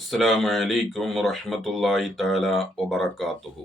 അസ്സലാമു അലൈക്കും വറഹ്മത്തുള്ളാഹി തആല വബറകാതുഹു.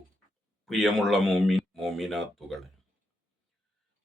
പ്രിയമുള്ള മോമിൻ മോമിനാത്തുകളെ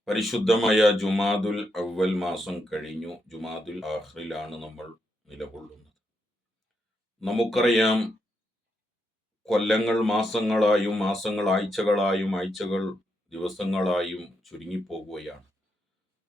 പരിശുദ്ധമായ ജുമാദുൽ അവൽ മാസം കഴിഞ്ഞു. ജുമാദുൽ ആഹ്റിലാണ് നമ്മൾ നിലകൊള്ളുന്നത്. നമുക്കറിയാം കൊല്ലങ്ങൾ മാസങ്ങളായും മാസങ്ങൾ ആഴ്ചകളായും ആഴ്ചകൾ ദിവസങ്ങളായും ചുരുങ്ങിപ്പോകുകയാണ്.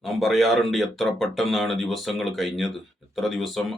നാം പറയാറുണ്ട് എത്ര പെട്ടെന്നാണ് ദിവസങ്ങൾ കഴിഞ്ഞത്? എത്ര ദിവസം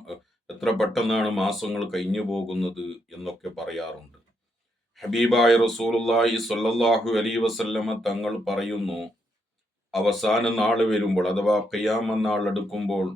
എത്ര പെട്ടെന്നാണ് മാസങ്ങൾ കഴിഞ്ഞു പോകുന്നത് എന്നൊക്കെ പറയാറുണ്ട്. ഹബീബായ റസൂലുള്ളാഹി സ്വല്ലല്ലാഹു അലൈഹി വസല്ലമ തങ്ങൾ പറയുന്നു അവസാന നാൾ വരുമ്പോൾ അഥവാ ഖിയാമ നാൾ അടുക്കുമ്പോൾ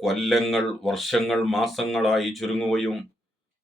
കൊല്ലങ്ങൾ വർഷങ്ങൾ മാസങ്ങളായി ചുരുങ്ങുകയും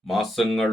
മാസങ്ങൾ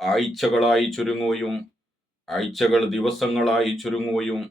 ആഴ്ചകളായി ചുരുങ്ങുകയും ആഴ്ചകൾ ദിവസങ്ങളായി ചുരുങ്ങുകയും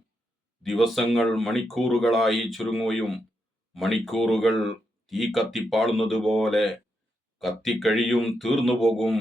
ദിവസങ്ങൾ മണിക്കൂറുകളായി ചുരുങ്ങുകയും മണിക്കൂറുകൾ തീ കത്തിപ്പാളുന്നത് പോലെ കത്തിക്കഴിയും തീർന്നു പോകും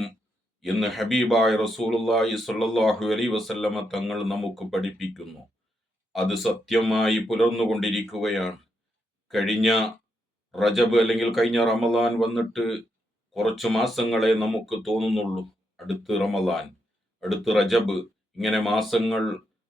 എന്ന് ഹബീബായ റസൂലുള്ളാഹി സ്വല്ലല്ലാഹു അലൈഹി വസല്ലമ തങ്ങൾ നമുക്ക് പഠിപ്പിക്കുന്നു. അത് സത്യമായി പുലർന്നുകൊണ്ടിരിക്കുകയാണ്. കഴിഞ്ഞ റജബ് അല്ലെങ്കിൽ കഴിഞ്ഞ റമദാൻ വന്നിട്ട് കുറച്ചു മാസങ്ങളെ നമുക്ക് തോന്നുന്നുള്ളൂ. അടുത്ത് റമദാൻ അടുത്ത് റജബ് ഇങ്ങനെ മാസങ്ങൾ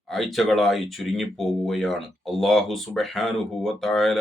ആഴ്ചകളായി ചുരുങ്ങിപ്പോവുകയാണ്. അള്ളാഹു സുബഹാനുഹൂവത്തായ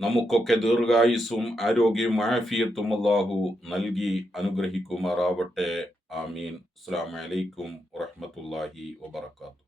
നമുക്കൊക്കെ ദീർഘായുസ്സും ആരോഗ്യവും ആഫിയത്തും അള്ളാഹു നൽകി അനുഗ്രഹിക്കുമാറാവട്ടെ. ആമീൻ. അസ്സാം വലൈക്കും വറഹ്മത്തുള്ളാഹി വബറകാതുഹു.